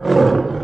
you